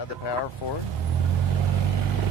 add the power forward.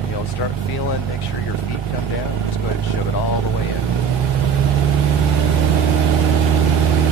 You'll start feeling, make sure your feet come down. Let's go ahead and shove it all the way in.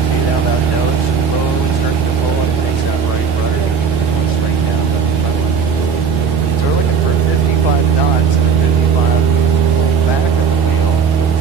See now slowly starting to pull and it takes that right rudder straight down the front. So we're looking for 55 knots and a 55 pull back of the wheel.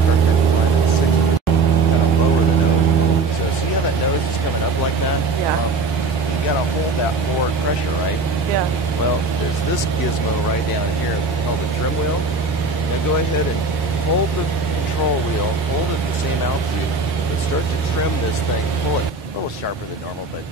Start 55 and 60. Kind of lower the nose. So see how that nose is coming up like that? Yeah. Um, you got to hold that forward pressure, right? Yeah. Well, there's this gizmo right down here called the trim wheel. Now go ahead and hold the control wheel, hold it the same altitude, but start to trim this thing. Pull it a little sharper than normal, but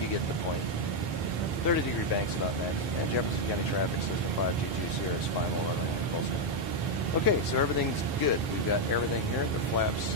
you get the point. 30 degree banks about that. And Jefferson County Traffic System 522 Sierra's final runway closer. Okay, so everything's good. We've got everything here. The flaps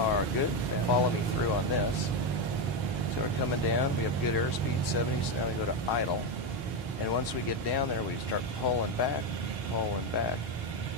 are good. Follow me through on this. So we're coming down. We have good airspeed, 70s. Now we go to idle. And once we get down there, we start pulling back, pulling back,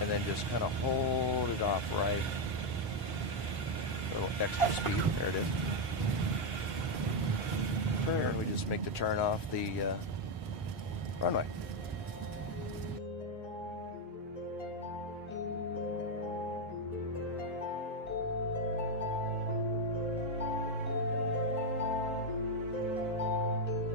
and then just kind of hold it off right. A little extra speed. There it is. Turn. We just make the turn off the uh, runway.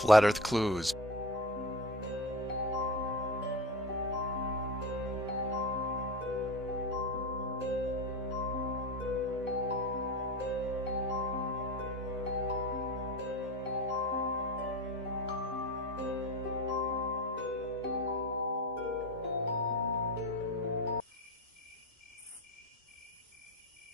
Flat Earth Clues.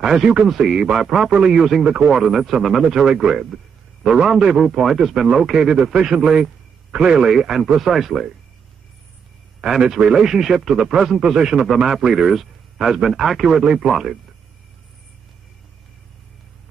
As you can see, by properly using the coordinates on the military grid, the rendezvous point has been located efficiently, clearly, and precisely. And its relationship to the present position of the map readers has been accurately plotted.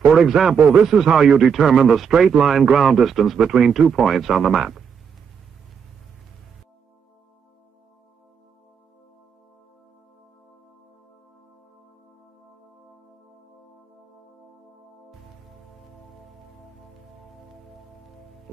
For example, this is how you determine the straight line ground distance between two points on the map.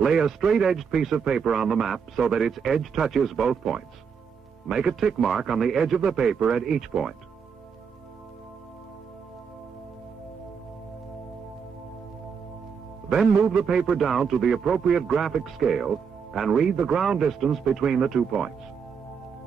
Lay a straight-edged piece of paper on the map so that its edge touches both points. Make a tick mark on the edge of the paper at each point. Then move the paper down to the appropriate graphic scale and read the ground distance between the two points.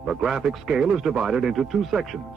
The graphic scale is divided into two sections.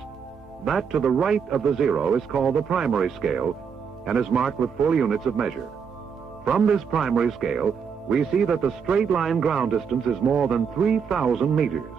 That to the right of the zero is called the primary scale and is marked with full units of measure. From this primary scale, we see that the straight line ground distance is more than 3,000 meters.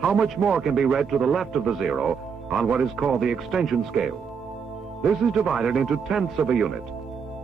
How much more can be read to the left of the zero on what is called the extension scale? This is divided into tenths of a unit,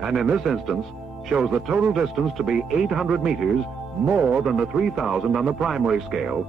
and in this instance shows the total distance to be 800 meters more than the 3,000 on the primary scale,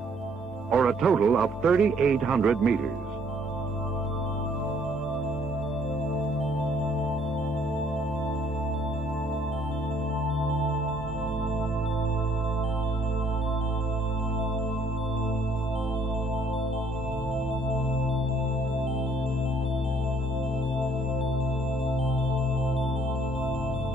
or a total of 3,800 meters.